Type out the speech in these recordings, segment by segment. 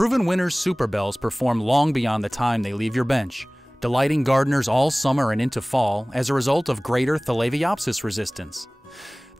Proven winners Superbells perform long beyond the time they leave your bench, delighting gardeners all summer and into fall as a result of greater Thielaviopsis resistance.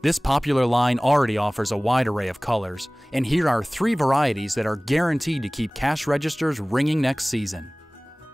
This popular line already offers a wide array of colors, and here are three varieties that are guaranteed to keep cash registers ringing next season.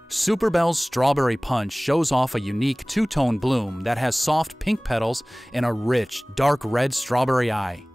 Superbell's Strawberry Punch shows off a unique two-tone bloom that has soft pink petals and a rich, dark red strawberry eye.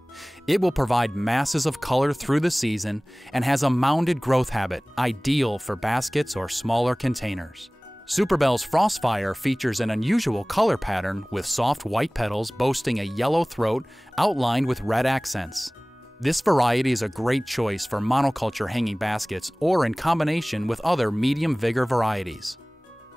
It will provide masses of color through the season and has a mounded growth habit, ideal for baskets or smaller containers. Superbell's Frostfire features an unusual color pattern with soft white petals boasting a yellow throat outlined with red accents. This variety is a great choice for monoculture hanging baskets or in combination with other medium vigor varieties.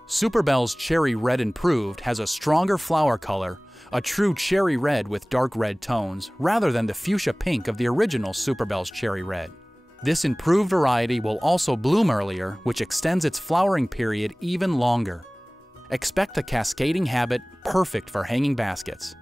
Superbell's Cherry Red Improved has a stronger flower color, a true cherry red with dark red tones, rather than the fuchsia pink of the original Superbell's Cherry Red. This improved variety will also bloom earlier, which extends its flowering period even longer. Expect a cascading habit perfect for hanging baskets.